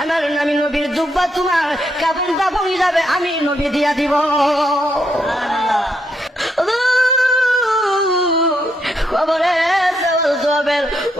আমার আমি নবীর দুব্বা তোমার কাপন দাপন যাবে আমি নবী দিয়া দিব।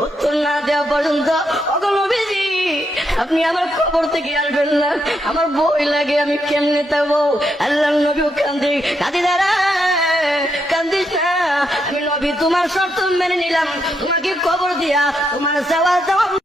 উত্তর না দেওয়া পর্যন্ত অগলবিজি আপনি আমার খবর থেকে আসবেন না। আমার বই লাগে, আমি কেমনে থাকব আল্লাহ নবীও কান্দি, কাঁদি দাঁড়া কান্দিস না। আমি নবী, তোমার শর্ত মেনে নিলাম। তোমাকে খবর দিয়া? তোমার সেবা দেওয়া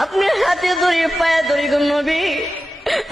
আপনি হাতে ধরি, পায়ে ধরি গো নবী।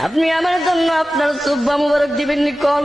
আপনি আমার জন্য আপনার সুব্বা মুবারক দিবেন নি কোন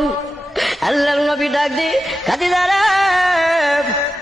আল্লাহ নবী ডাক দি কাদি দাঁড়া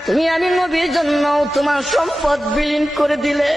তুমি আমি নবীর জন্য তোমার সম্পদ বিলীন করে দিলে।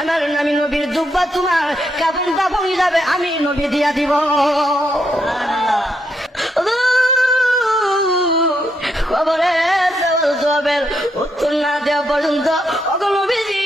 আমার আমি নবীর দুব্বা তোমার কাপন দাপন যাবে, আমি নবী দিয়া দিব। জবাবের উত্তর না দেওয়া পর্যন্ত অগলবিজি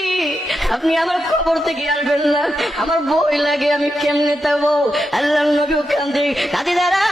আপনি আমার খবর থেকে আসবেন না। আমার বই লাগে, আমি কেমনে তাবো আল্লাহ নবী কান্দি কাঁদি দাঁড়া